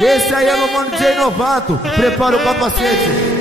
Esse aí é meu mano DJ Novato, prepara o capacete.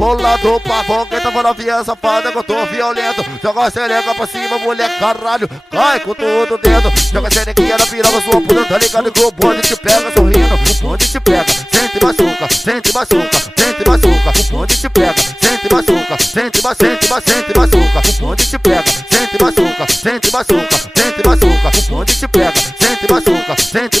Manolão bolador, pavão, quem tá via safada que eu tô violento. Joga a xereca pra cima, mulher, caralho, cai com tudo dentro. Joga a xerequinha na piroga, sua puta, tá ligado que o bonde te pega sorrindo. O bonde te pega, sente machuca, sente machuca, sente machuca. O bonde te pega, sente machuca, sente machuca, sente machuca. O bonde te pega, sente machuca, sente machuca, sente machuca O bonde te pega, sente machuca, sente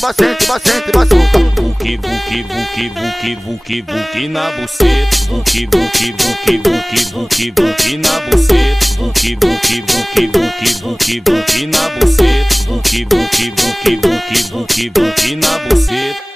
machuca, sente sente machuca Vuki, vuki, vuki, vuki, vuki, vuki na buceta Vuki, vuki, vuki, vuki, vuki, vuki na buceta Vuki, vuki, vuki, vuki, vuki, vuki na buceta Vuki, vuki, vuki, vuki, vuki, vuki na buceta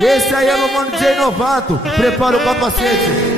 Esse aí é meu mano DJ Novato, prepara o capacete.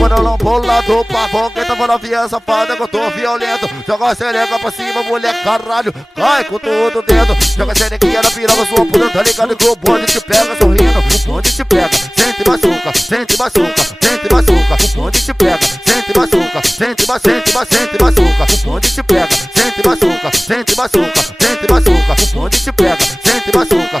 Manolão bolador, pavão, quem tá safada que eu tô violento Joga a xereca pra cima, mulher, caralho, cai com tudo dentro. Joga a xerequinha na piroga, sua puta, tá ligado que o bonde te pega sorrindo. O bonde te pega, sente machuca, sente machuca, sente machuca O bonde te pega, sente machuca, sente machuca, sente sente machuca O bonde te pega, sente machuca, sente machuca, sente machuca O bonde te pega, sente machuca,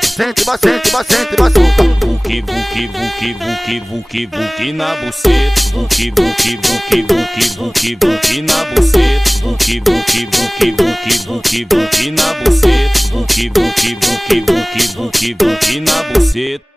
sente sente sente machuca Vuki, vuki, vuki, vuki, vuki, vuki na buceta Vuki, vuki, vuki, vuki, vuki, vuki na buceta Vuki, vuki, vuki, vuki, vuki, vuki na buceta Vuki, vuki, vuki, vuki, vuki, vuki na buceta